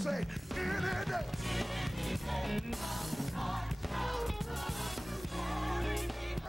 say, any day.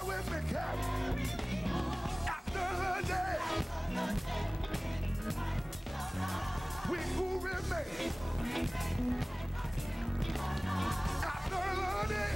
With me. After the day, we who remain. After the day,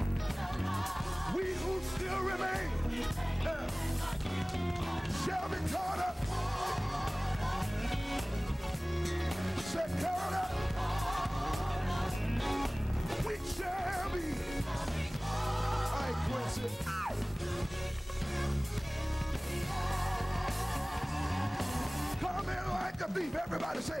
thief. Everybody say.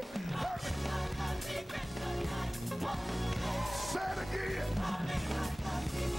Say it again.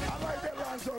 I like that line so.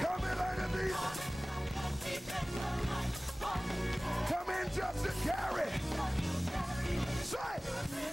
Come in like a thief. Come in just to. Say.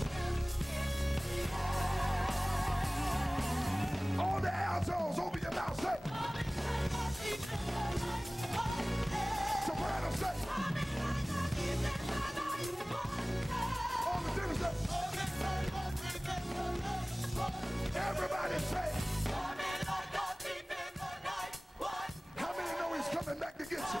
Everybody say. Coming like a thief in the night. What? How many know he's coming back to get you?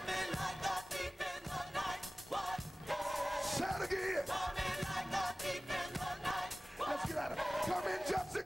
Say it again. Let's get out of it. Come in just to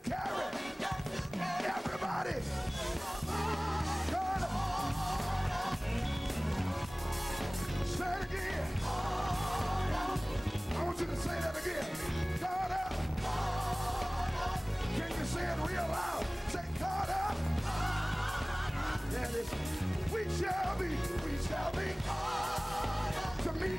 I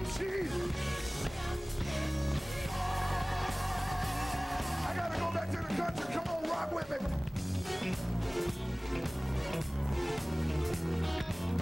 gotta go back to the country. Come on, rock with me.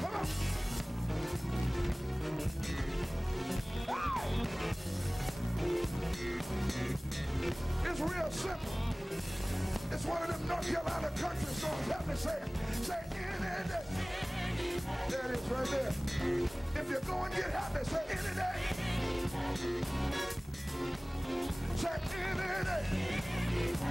Come on. It's real simple. It's one of them North Carolina country songs. Help me say it. Say is. If you're going, to get happy. Say any day.